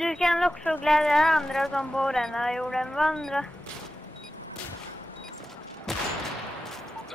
Du kan också glädja andra som på denna jorden vandra.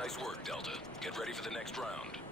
Nice work, Delta. Get ready for the next round.